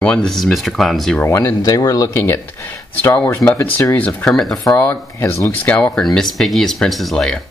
One, this is Mr. Clown Zero One, and today we're looking at Star Wars Muppet series of Kermit the Frog as Luke Skywalker and Miss Piggy as Princess Leia.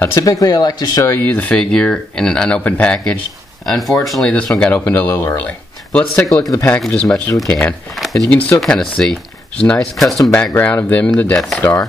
Now, typically I like to show you the figure in an unopened package. Unfortunately, this one got opened a little early. But let's take a look at the package as much as we can. As you can still kind of see, there's a nice custom background of them in the Death Star.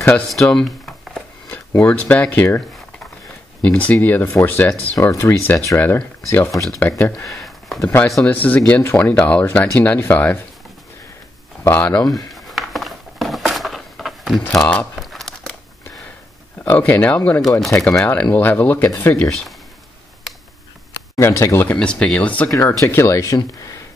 Custom words back here. You can see the other four sets, or three sets rather. See all four sets back there. The price on this is again $20, $19.95. Bottom and top. Okay, now I'm going to go ahead and take them out and we'll have a look at the figures. We're going to take a look at Miss Piggy. Let's look at her articulation.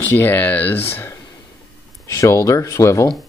She has shoulder swivel,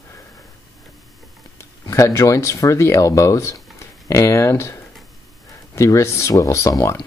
cut joints for the elbows, and the wrist swivel somewhat.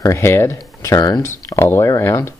Her head turns all the way around.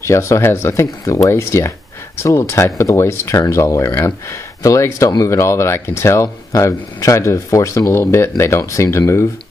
She also has, I think, the waist, yeah, it's a little tight, but the waist turns all the way around. The legs don't move at all that I can tell. I've tried to force them a little bit, and they don't seem to move.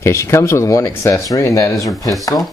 Okay, she comes with one accessory, and that is her pistol,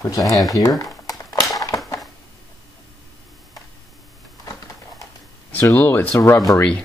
which I have here. It's a little, it's a rubbery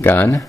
gun,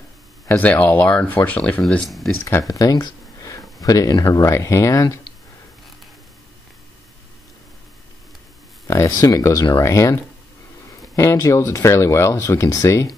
as they all are, unfortunately, from this these type of things put it in her right hand. I assume it goes in her right hand. And she holds it fairly well, as we can see.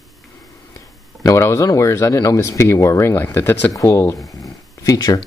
Now, what I was unaware is I didn't know Miss Piggy wore a ring like that. That's a cool feature.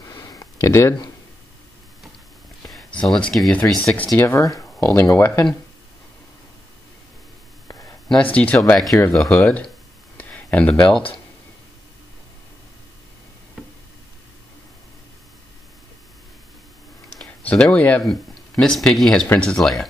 It did. So let's give you a 360 of her, holding her weapon. Nice detail back here of the hood and the belt. So there we have Miss Piggy has Princess Leia.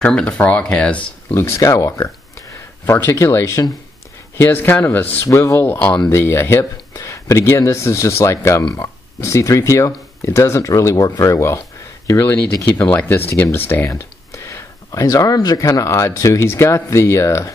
Kermit the Frog has Luke Skywalker. For articulation, he has kind of a swivel on the uh, hip, but again, this is just like um, C3PO. It doesn't really work very well. You really need to keep him like this to get him to stand. His arms are kind of odd too. He's got the uh,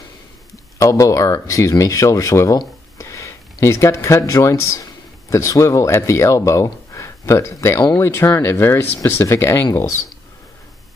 elbow, or excuse me, shoulder swivel. And he's got cut joints that swivel at the elbow but they only turn at very specific angles.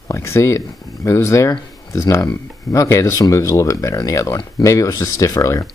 Like, see, it moves there. Does not. Okay, this one moves a little bit better than the other one. Maybe it was just stiff earlier.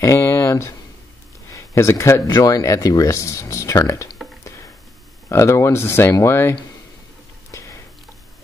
And has a cut joint at the wrist to turn it. Other one's the same way.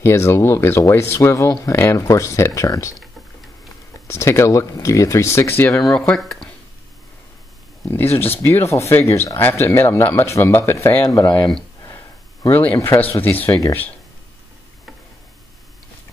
He has a little, has a waist swivel, and of course his head turns. Let's take a look, give you a 360 of him real quick. These are just beautiful figures. I have to admit, I'm not much of a Muppet fan, but I am really impressed with these figures.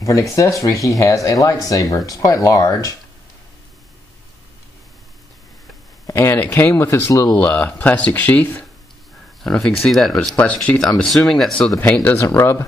For an accessory, he has a lightsaber. It's quite large. And it came with this little uh, plastic sheath. I don't know if you can see that, but it's plastic sheath. I'm assuming that's so the paint doesn't rub.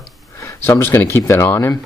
So I'm just going to keep that on him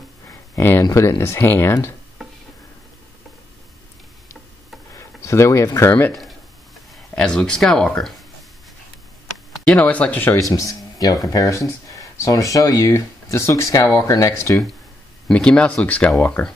and put it in his hand. So there we have Kermit as Luke Skywalker. You know, I always like to show you some scale comparisons. So I want to show you this Luke Skywalker next to Mickey Mouse Luke Skywalker.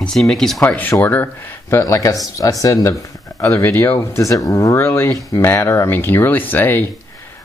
You see Mickey's quite shorter, but like I, I said in the other video, does it really matter? I mean, can you really say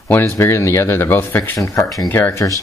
one is bigger than the other? They're both fiction cartoon characters.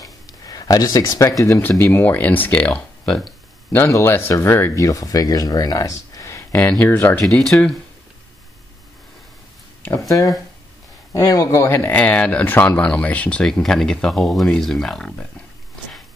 I just expected them to be more in scale, but nonetheless, they're very beautiful figures and very nice. And here's R2D2 up there. And we'll go ahead and add a Tron Vinylmation so you can kind of get the whole, let me zoom out a little bit.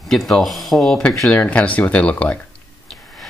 Get the whole picture there and kind of see what they look like.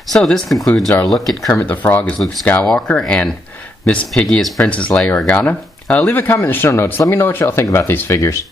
So this concludes our look at Kermit the Frog as Luke Skywalker and Miss Piggy as Princess Leia Organa. Uh, leave a comment in the show notes. Let me know what y'all think about these figures.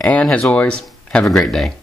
And as always, have a great day.